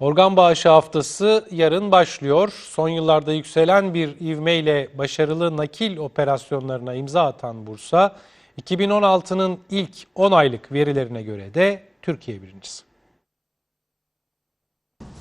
Organ bağışı haftası yarın başlıyor. Son yıllarda yükselen bir ivmeyle başarılı nakil operasyonlarına imza atan Bursa, 2016'nın ilk 10 aylık verilerine göre de Türkiye birincisi.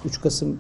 3 Kasım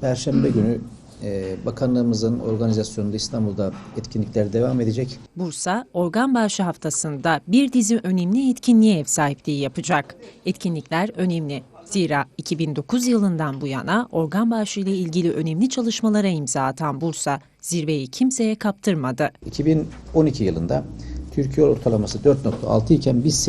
Perşembe günü e, bakanlığımızın organizasyonunda İstanbul'da etkinlikler devam edecek. Bursa, organ bağışı haftasında bir dizi önemli etkinliğe ev sahipliği yapacak. Etkinlikler önemli. Zira 2009 yılından bu yana organ bağışı ile ilgili önemli çalışmalara imza atan Bursa, zirveyi kimseye kaptırmadı. 2012 yılında Türkiye ortalaması 4.6 iken biz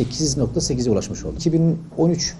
8.8'e ulaşmış olduk. 2013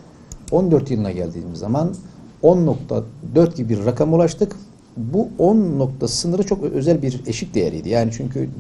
14 yılına geldiğimiz zaman 10.4 gibi bir rakam ulaştık. Bu 10 nokta sınırı çok özel bir eşik değeriydi. Yani çünkü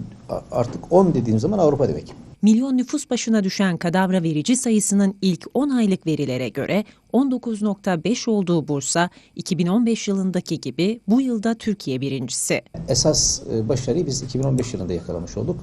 artık 10 dediğim zaman Avrupa demek. Milyon nüfus başına düşen kadavra verici sayısının ilk 10 aylık verilere göre 19.5 olduğu Bursa, 2015 yılındaki gibi bu yılda Türkiye birincisi. Esas e, başarıyı biz 2015 yılında yakalamış olduk.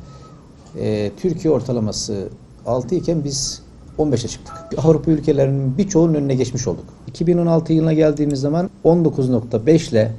E, Türkiye ortalaması 6 iken biz 15'e çıktık. Avrupa ülkelerinin birçoğunun önüne geçmiş olduk. 2016 yılına geldiğimiz zaman 19.5 ile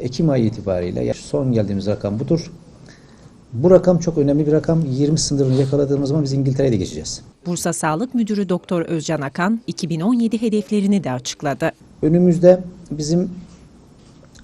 Ekim ayı itibariyle son geldiğimiz rakam budur. Bu rakam çok önemli bir rakam. 20 sınırını yakaladığımız zaman biz İngiltere'ye de geçeceğiz. Bursa Sağlık Müdürü Doktor Özcan Akan 2017 hedeflerini de açıkladı. Önümüzde bizim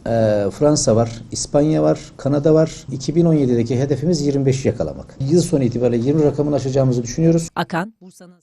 e, Fransa var, İspanya var, Kanada var. 2017'deki hedefimiz 25 yakalamak. Yıl sonu itibariyle 20 rakamını aşacağımızı düşünüyoruz. Akan, Bursa'nın